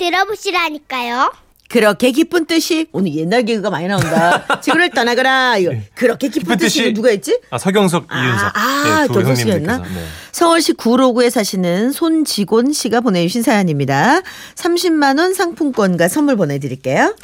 들어보시라니까요. 그렇게 기쁜 뜻이 오늘 옛날 개그가 많이 나온다. 지구를 떠나거라. 이거. 그렇게 기쁜, 기쁜 뜻이 뜻이- 누가 했지? 아, 서경석, 아, 이윤석. 아, 예, 두 정석 씨였나? 형님들께서. 네. 서울시 구로구에 사시는 손지곤 씨가 보내주신 사연입니다. 30만 원 상품권과 선물 보내드릴게요.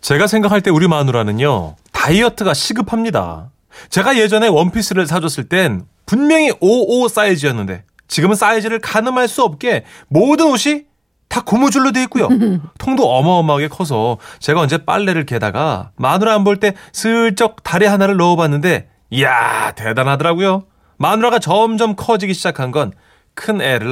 제가 생각할 때 우리 마누라는요 다이어트가 시급합니다. 제가 예전에 원피스를 사줬을 땐 분명히 55 사이즈였는데 지금은 사이즈를 가늠할 수 없게 모든 옷이 다 고무줄로 돼 있고요. 통도 어마어마하게 커서 제가 언제 빨래를 개다가 마누라 안 볼 때 슬쩍 다리 하나를 넣어봤는데 이야 대단하더라고요. 마누라가 점점 커지기 시작한 건 큰 애를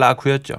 낳고였죠.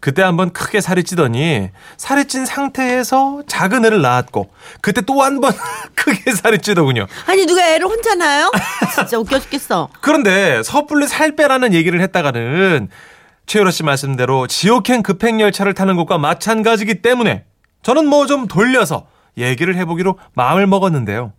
그때 한번 크게 살이 찌더니 살이 찐 상태에서 작은 애를 낳았고 그때 또 한 번 크게 살이 찌더군요. 아니 누가 애를 혼자 낳아요? 진짜 웃겨 죽겠어. 그런데 섣불리 살 빼라는 얘기를 했다가는 최유라 씨 말씀대로 지옥행 급행열차를 타는 것과 마찬가지기 때문에 저는 뭐 좀 돌려서 얘기를 해보기로 마음을 먹었는데요.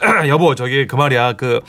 여보 저기 그 말이야 그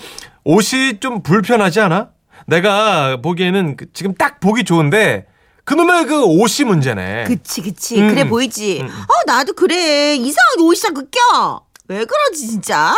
옷이 좀 불편하지 않아? 내가 보기에는 그 지금 딱 보기 좋은데 그놈의 그 옷이 문제네. 그치 그치 음. 그래 보이지. 어 나도 그래 이상하게 옷이 자꾸 껴. 왜 그러지 진짜?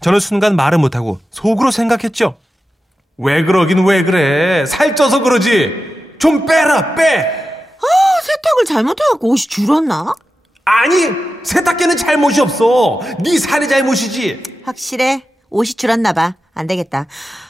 저는 순간 말을 못하고 속으로 생각했죠. 왜 그러긴 왜 그래. 살쪄서 그러지. 좀 빼라 빼. 아 세탁을 잘못해갖고 옷이 줄었나? 아니 세탁기는 잘못이 없어. 네 살이 잘못이지. 확실해 옷이 줄었나 봐. 안 되겠다.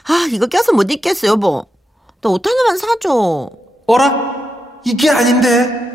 아 이거 껴서 못 입겠어 여보. 너옷 하나만 사줘. 어라? 이게 아닌데.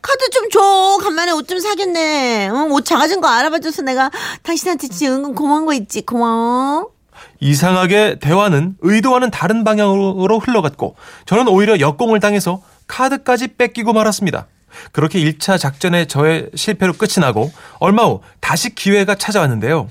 카드 좀 줘. 간만에 옷 좀 사겠네. 응, 옷 작아진 거 알아봐줘서 내가 당신한테 진짜 은근 고마운 거 있지. 고마워. 이상하게 대화는 의도와는 다른 방향으로 흘러갔고 저는 오히려 역공을 당해서 카드까지 뺏기고 말았습니다. 그렇게 1차 작전의 저의 실패로 끝이 나고 얼마 후 다시 기회가 찾아왔는데요.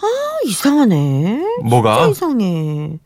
아, 이상하네. 뭐가? 이상해.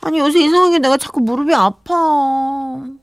아니 요새 이상하게 내가 자꾸 무릎이 아파.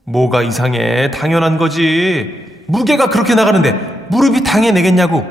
뭐가 이상해? 당연한 거지. 무게가 그렇게 나가는데 무릎이 당해내겠냐고.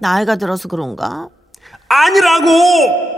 나이가 들어서 그런가? 아니라고!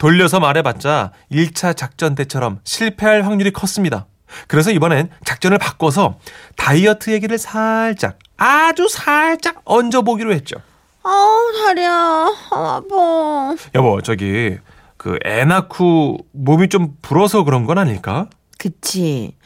돌려서 말해봤자 1차 작전 때처럼 실패할 확률이 컸습니다. 그래서 이번엔 작전을 바꿔서 다이어트 얘기를 살짝, 아주 살짝 얹어보기로 했죠. 아우 다리야. 아, 아파. 여보, 저기, 그, 애 낳고 몸이 좀 불어서 그런 건 아닐까? 그치.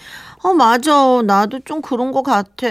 어 맞아. 나도 좀 그런 거 같아.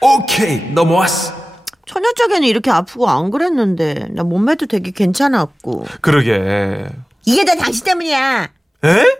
오케이, 넘어왔어. 처녀적에는 이렇게 아프고 안 그랬는데 나 몸매도 되게 괜찮았고. 그러게. 이게 다 당신 때문이야. 에?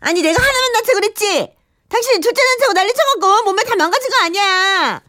아니 내가 하나만 낳자 그랬지. 당신이 둘째 낳자고 난리 쳐갖고 몸매 다 망가진 거 아니야.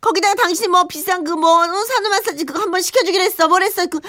거기다가 당신이 뭐 비싼 그뭐 산후 마사지 그거 한번 시켜주기로 했어. 뭘 했어. 그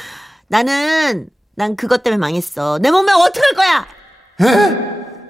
나는 난 그것 때문에 망했어. 내 몸매 어떡 할 거야?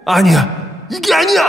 아니야. 이게 아니야!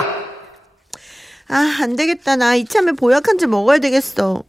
아 안 되겠다. 나 이참에 보약한 제 먹어야 되겠어.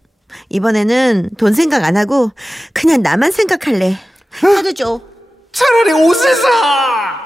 이번에는 돈 생각 안 하고 그냥 나만 생각할래. 카드 줘. 차라리 옷을 사!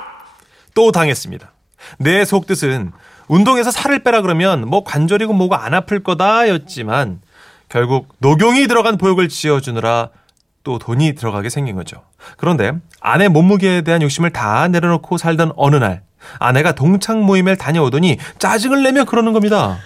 또 당했습니다. 내 속뜻은 운동해서 살을 빼라 그러면 뭐 관절이고 뭐가 안 아플 거다였지만 결국 녹용이 들어간 보육을 지어주느라 또 돈이 들어가게 생긴 거죠. 그런데 아내 몸무게에 대한 욕심을 다 내려놓고 살던 어느 날 아내가 동창 모임에 다녀오더니 짜증을 내며 그러는 겁니다.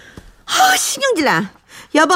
아 신경질 나. 여보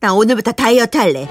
나 오늘부터 다이어트 할래.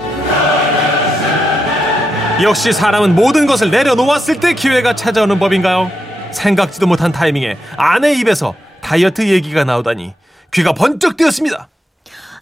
역시 사람은 모든 것을 내려놓았을 때 기회가 찾아오는 법인가요? 생각지도 못한 타이밍에 아내 입에서 다이어트 얘기가 나오다니 귀가 번쩍 뜨였습니다.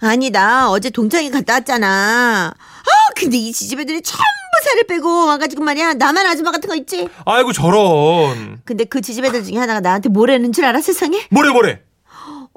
아니 나 어제 동창회 갔다 왔잖아. 아 근데 이 지지배들이 전부 살을 빼고 와가지고 말이야 나만 아줌마 같은 거 있지. 아이고 저런 근데 그 지지배들 중에 하나가 나한테 뭐라는 줄 알아 세상에? 뭐래 뭐래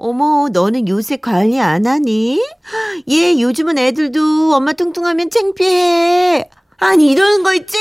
어머 너는 요새 관리 안 하니? 얘 요즘은 애들도 엄마 뚱뚱하면 창피해. 아니 이러는 거 있지?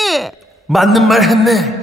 맞는 말 했네.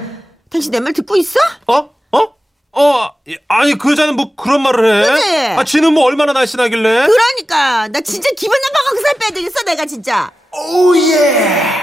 당신 내 말 듣고 있어? 어? 어? 어? 아니 그 여자는 뭐 그런 말을 해? 그치? 아 지는 뭐 얼마나 날씬하길래? 그러니까 나 진짜 기분 나빠갖고 살 빼야 되겠어 내가 진짜. 오 예.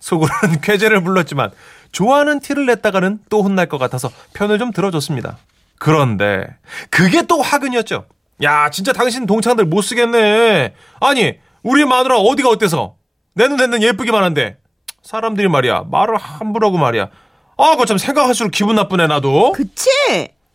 속으로는 쾌재를 불렀지만 좋아하는 티를 냈다가는 또 혼날 것 같아서 편을 좀 들어줬습니다. 그런데 그게 또 화근이었죠. 야 진짜 당신 동창들 못 쓰겠네. 아니 우리 마누라 어디가 어때서? 내 눈에는 예쁘기만 한데 사람들이 말이야 말을 함부로 하고 말이야. 아 그거 참 생각할수록 기분 나쁘네 나도. 그치?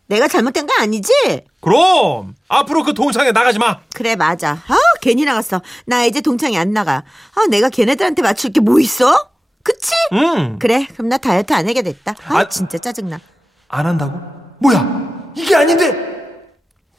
내가 잘못된 거 아니지? 그럼 앞으로 그 동창회 나가지 마. 그래 맞아. 아 괜히 나갔어. 나 이제 동창회 안 나가. 아 내가 걔네들한테 맞출 게 뭐 있어? 그치? 응. 그래 그럼 나 다이어트 안 하게 됐다. 아, 아, 진짜 짜증나. 안 한다고? 뭐야? 이게 아닌데.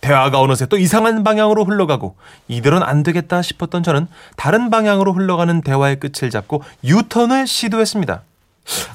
대화가 어느새 또 이상한 방향으로 흘러가고 이대로는 안 되겠다 싶었던 저는 다른 방향으로 흘러가는 대화의 끝을 잡고 유턴을 시도했습니다.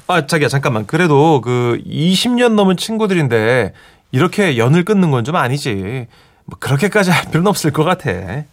아, 자기야 잠깐만. 그래도 그 20년 넘은 친구들인데 이렇게 연을 끊는 건 좀 아니지. 뭐 그렇게까지 할 필요는 없을 것 같아.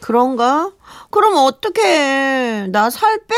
그런가? 그럼 어떡해. 나 살 빼?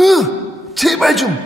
으, 제발 좀.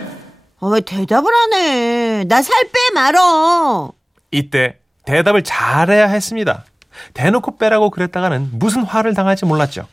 아, 왜 대답을 안 해? 나 살 빼 말어. 이때 대답을 잘해야 했습니다. 대놓고 빼라고 그랬다가는 무슨 화를 당할지 몰랐죠.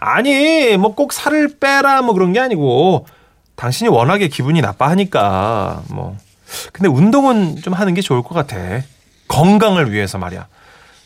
아니, 뭐 꼭 살을 빼라 뭐 그런 게 아니고 당신이 워낙에 기분이 나빠하니까 뭐. 근데 운동은 좀 하는 게 좋을 것 같아. 건강을 위해서 말이야.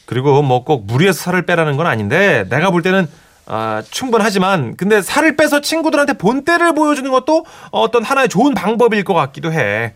그리고 뭐 꼭 무리해서 살을 빼라는 건 아닌데 내가 볼 때는 아, 충분하지만 근데 살을 빼서 친구들한테 본때를 보여주는 것도 어떤 하나의 좋은 방법일 것 같기도 해.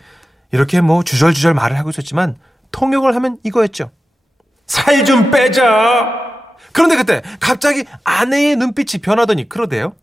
이렇게 뭐 주절주절 말을 하고 있었지만 통역을 하면 이거였죠. 살 좀 빼자. 그런데 그때 갑자기 아내의 눈빛이 변하더니 그러대요.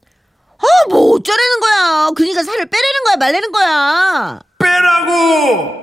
아, 뭐 어쩌라는 거야. 그러니까 살을 빼라는 거야, 말라는 거야. 빼라고!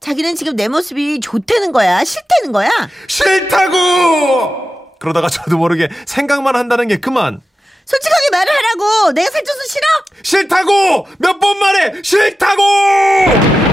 자기는 지금 내 모습이 좋다는 거야, 싫다는 거야. 싫다고! 그러다가 저도 모르게 생각만 한다는 게 그만. 솔직하게 말을 하라고. 내가 살쪄서 싫어? 싫다고! 몇 번 말해! 싫다고!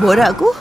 뭐라고?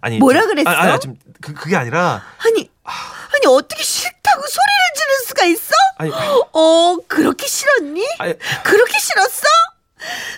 아니 뭐라 좀- 그랬어? 아니, 아니 그, 그게 아니라 아니, 아니 어떻게 싫다고 소리를 지를 수가 있어? 아니 어, 그렇게 싫었니? 아니 그렇게 싫었어?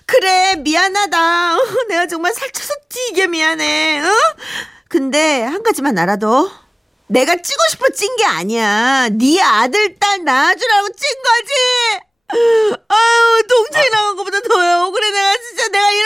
그래, 미안하다. 어, 내가 정말 살쪄서 찌게 미안해. 어? 근데 한 가지만 알아도 내가 찌고 싶어 찐 게 아니야. 네 아들 딸 낳아주라고 찐 거지. 아유, 동생이 나간 것보다 더요. 그래, 내가 진짜 내가 결혼을.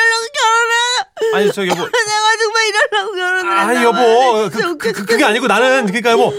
아니 저 여보. 내가 정말 이러려고 결혼을. 아니 했나 여보. 봐. 그, 그, 그, 그 게 아니고 나는 그러니까 여보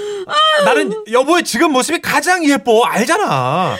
나는 여보의 지금 모습이 가장 예뻐. 알잖아.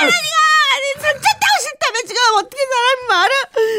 아니 살쪘다고 싫다며 지금 어떻게 사람이 말을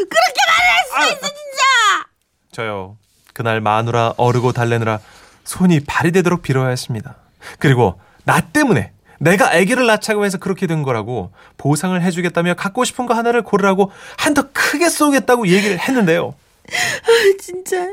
그렇게 말을 할 수가 있어 진짜. 저요. 그날 마누라 어르고 달래느라 손이 발이 되도록 빌어야 했습니다. 그리고 나 때문에 내가 아기를 낳자고 해서 그렇게 된 거라고 보상을 해주겠다며 갖고 싶은 거 하나를 고르라고 한 더 크게 쏘겠다고 얘기를 했는데요 아, 진짜.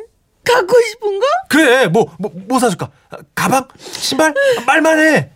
갖고 싶은 거? 그래 뭐 뭐 뭐 사줄까? 가방? 신발? 말만 해.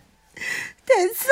됐어.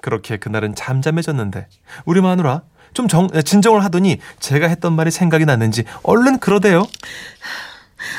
그렇게 그날은 잠잠해졌는데 우리 마누라 좀 정, 진정을 하더니 제가 했던 말이 생각이 났는지 얼른 그러대요.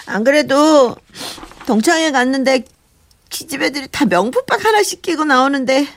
안 그래도 동창회 갔는데 기집 애들이 다 명품백 하나씩 끼고 나오는데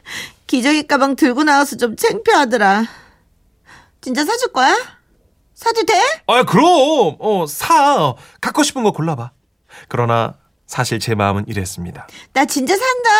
기저귀 가방 들고 나와서 좀 창피하더라. 진짜 사줄 거야 사도 돼 아 그럼 어 사. 갖고 싶은 거 골라봐. 그러나 사실 제 마음은 이랬습니다. 나 진짜 산다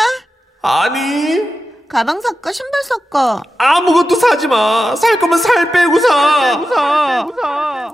아니 가방 살까 신발 살까 아무것도 사지 마. 살 거면 살 빼고 사.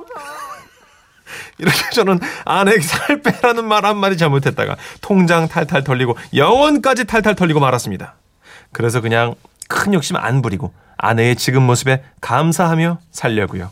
이렇게 저는 아내에게 살 빼라는 말 한마디 잘못했다가 통장 탈탈 털리고 영원까지 탈탈 털리고 말았습니다. 그래서 그냥 큰 욕심 안 부리고 아내의 지금 모습에 감사하며 살려고요.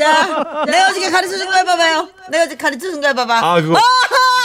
자, 내가 어저께 가르쳐 준 거 해봐봐요. 내가 어저께 가르쳐 준 거 해봐봐. 아 그거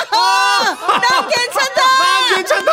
난 괜찮다! 괜찮다.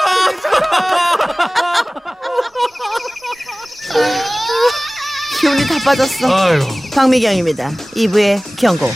기운이 다 빠졌어. 아유. 박미경입니다. 2부의 경고.